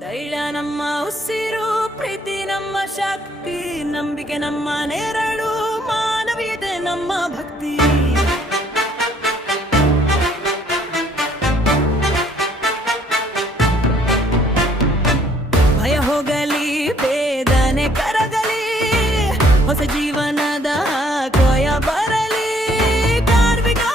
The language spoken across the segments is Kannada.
ಧೈರ್ಯ ನಮ್ಮ ಉಸಿರು ಪ್ರೀತಿ ನಮ್ಮ ಶಕ್ತಿ ನಂಬಿಕೆ ನಮ್ಮ ನೆರಳು ಮಾನವೀಯತೆ ನಮ್ಮ ಭಕ್ತಿ.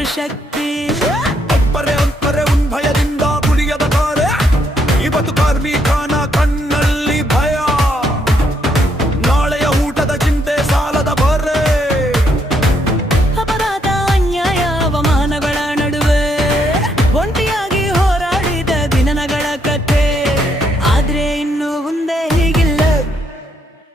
ಮಾತೃಶಕ್ತಿ ಅಪ್ಪರೆ ಅಂತರೆ ಉನ್ ಭಯದಿಂದ ಕುಡಿಯದ ಕಾರೆ ಇವತ್ತು ಕಾರ್ಮಿಕನ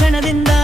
ಕ್ಷಣದಿಂದ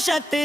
ಮಾತೃಶಕ್ತಿ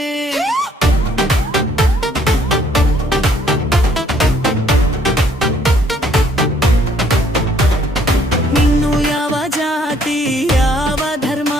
ಇನ್ನು ಯಾವ ಜಾತಿ ಯಾವ ಧರ್ಮ?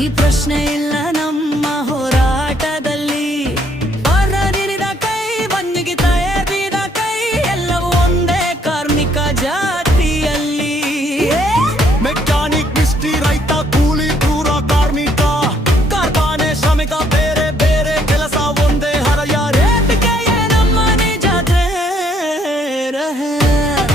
ಈ ಪ್ರಶ್ನೆ ಇಲ್ಲ.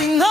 ವಿಜಯ್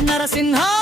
ನರಸಿಂಹ ವಿಜಯ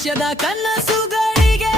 ಭವಿಷ್ಯದ ಕನಸುಗಳಿಗೆ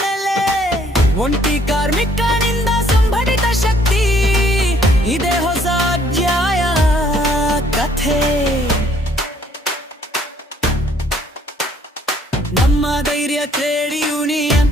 ನೆಲೆ. ಒಂಟಿ ಕಾರ್ಮಿಕನಿಂದ ಸಂಘಟಿತ ಶಕ್ತಿ. ಇದೆ ಹೊಸ ಅಧ್ಯಾಯ ಕಥೆ. ನಮ್ಮ ಧೈರ್ಯ ಕ್ಲೇಡಿ ಯೂನಿಯನ್.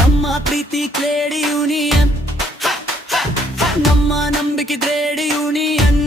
ನಮ್ಮ ಪ್ರೀತಿ ಕ್ಲೇಡಿ ಯೂನಿಯನ್. ನಮ್ಮ ನಂಬಿಕೆ ಟ್ರೇಡ್ ಯೂನಿಯನ್.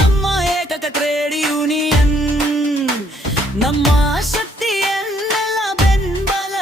ನಮ್ಮ ಏಕಕ ಟ್ರೇಡ್ ಯೂನಿಯನ್. ನಮ್ಮ ಶಕ್ತಿಯನ್ನೆಲ್ಲ ಬೆಂಬಲ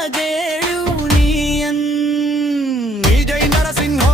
ಯೂನಿಯನ್ ವಿಜಯ್ ನರಸಿಂಹ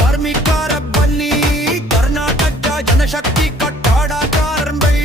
ಕಾರ್ಮಿಕರ ಬನ್ನಿ ಕರ್ನಾಟಕ ಜನಶಕ್ತಿ ಕಟ್ಟಡ ಕಾರ್ಬೈ.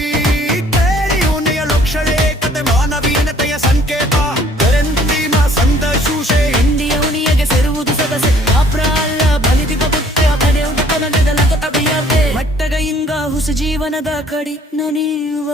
ಯೂನಿಯ ಲಕ್ಷಣೆ ಕತೆ ಮಾನವೀಯತೆಯ ಸಂಕೇತ. ಕರೆಂತಿನ ಸಂದ ಶೂಷೆ. ಇಂಡಿಯ ಉಣಿಯಗೆ ಸೇರುವುದು ಸದಸ್ಯ ಕಾಪ್ರ ಅಲ್ಲ ಬಲಿದಿಪ ಪುತ್ರ ಅಭಿಯಾವೆ ಮಟ್ಟಗ ಇಂಗ ಹೊಸ ಜೀವನದ ಕಡಿ ನನಿಯುವ